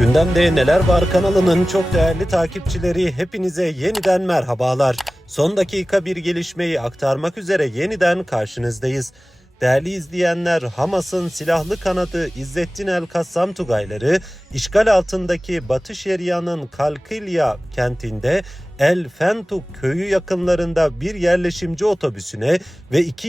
Gündemde Neler Var kanalının çok değerli takipçileri hepinize yeniden merhabalar. Son dakika bir gelişmeyi aktarmak üzere yeniden karşınızdayız. Değerli izleyenler Hamas'ın silahlı kanadı İzzettin El Kassam Tugayları işgal altındaki Batı Şeria'nın Kalkilya kentinde El Fentuk köyü yakınlarında bir yerleşimci otobüsüne ve iki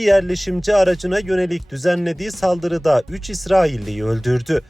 yerleşimci aracına yönelik düzenlediği saldırıda 3 İsrailliyi öldürdü.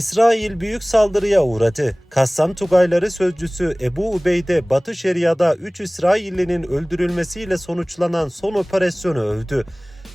İsrail büyük saldırıya uğradı. Kassam Tugayları sözcüsü Ebu Ubeyde Batı Şeria'da 3 İsraillinin öldürülmesiyle sonuçlanan son operasyonu övdü.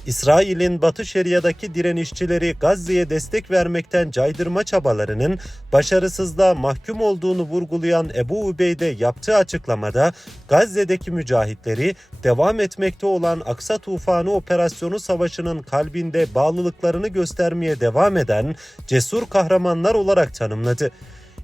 İsrail'in Batı Şeria'daki direnişçileri Gazze'ye destek vermekten caydırma çabalarının başarısızlığa mahkum olduğunu vurgulayan Ebu Ubeyde yaptığı açıklamada Gazze'deki mücahitleri devam etmekte olan Aksa Tufanı operasyonu savaşının kalbinde bağlılıklarını göstermeye devam eden cesur kahramanlar olarak tanımladı.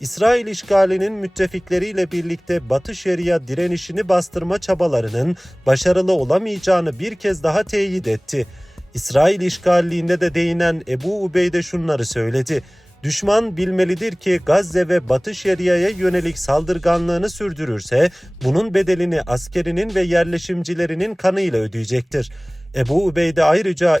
İsrail işgalinin müttefikleriyle birlikte Batı Şeria direnişini bastırma çabalarının başarılı olamayacağını bir kez daha teyit etti. İsrail işgalliğinde de değinen Ebu Ubeyde şunları söyledi. Düşman bilmelidir ki Gazze ve Batı Şeria'ya yönelik saldırganlığını sürdürürse bunun bedelini askerinin ve yerleşimcilerinin kanıyla ödeyecektir. Ebu Ubeyde ayrıca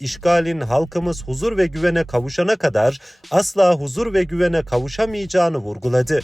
işgalin halkımız huzur ve güvene kavuşana kadar asla huzur ve güvene kavuşamayacağını vurguladı.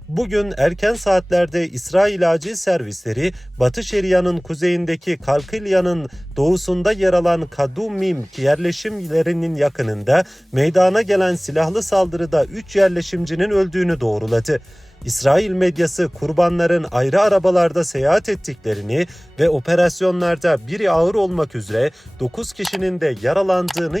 Bugün erken saatlerde İsrail acil servisleri Batı Şeria'nın kuzeyindeki Kalkilya'nın doğusunda yer alan Kadumim yerleşimlerinin yakınında meydana gelen silahlı saldırıda 3 yerleşimcinin öldüğünü doğruladı. İsrail medyası kurbanların ayrı arabalarda seyahat ettiklerini ve operasyonlarda biri ağır olmak üzere 9 kişinin de yaralandığını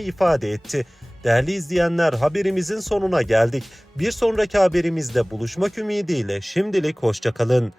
ifade etti. Değerli izleyenler haberimizin sonuna geldik. Bir sonraki haberimizde buluşmak ümidiyle şimdilik hoşçakalın.